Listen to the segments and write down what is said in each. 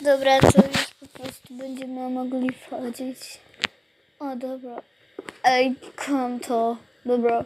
Dobra, to już po prostu będziemy mogli wchodzić. O, dobra. Ej, kam to. Dobra.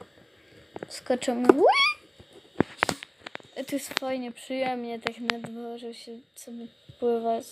Skaczemy. Ui! Ej, To jest fajnie, przyjemnie tak na dworze się sobie pływać.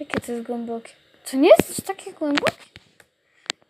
Jakie to jest głębokie? To nie jest takie głębokie?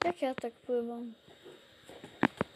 Jak ja tak pływam?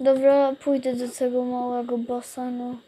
Dobra, pójdę do tego małego basenu.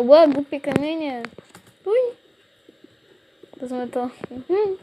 Ła, głupie kamienie. Uj. Wezmę to. Mhm.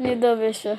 Nie dowie się.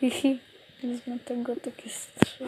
Hihi. Wezmę tego takie trzy.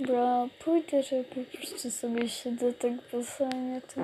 Dobra, pójdę, że po prostu sobie siedzę tak basenie. To...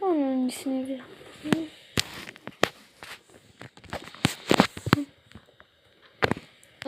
Ono nic nie wie.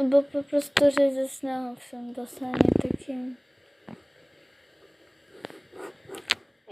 Bo po prostu, że zasnęłam w tym basenie takim.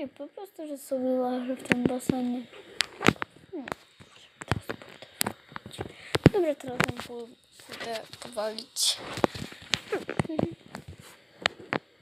Nie, po prostu, że sobie łażę w tym basenie. Walić. Dobra, teraz pójdę powalić.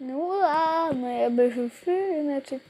No a moja beżuszy, znaczy...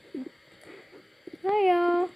No ja.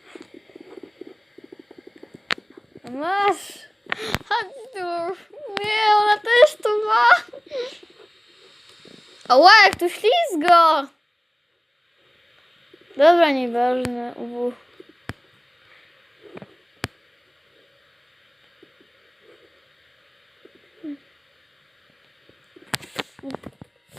Masz! Chodź tu! Nie, ona też tu ma! Ała, jak tu ślizgo! Dobra, nieważne. U.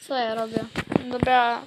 Co ja robię? Dobra,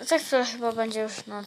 za chwilę chyba będzie już noc.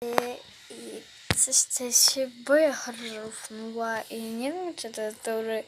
Coś, się boję horrorów mgła i nie wiem, czy to jest dobry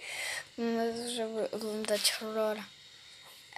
pomysł, żeby oglądać horror.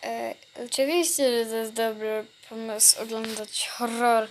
E, oczywiście, że to jest dobry pomysł oglądać horror.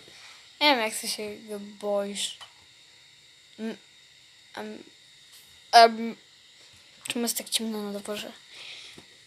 Nie wiem, jak ty się go boisz. Mm, Um, um, czemu jest tak ciemno na dworze?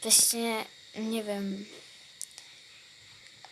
Właśnie nie wiem.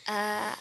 A,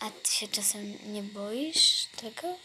a ty się czasem nie boisz tego?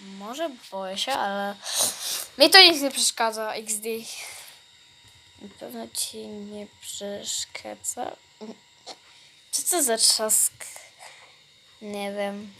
Może boję się, ale mi to nic nie przeszkadza, XD. Na pewno ci nie przeszkadza. Co to za trzask? Nie wiem.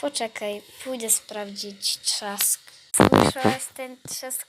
Poczekaj, pójdę sprawdzić trzask. Słyszałaś ten trzask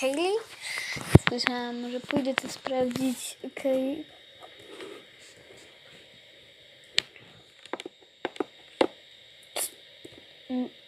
Kaylee? Słyszałam, że pójdę to sprawdzić. Okej. Mm, em,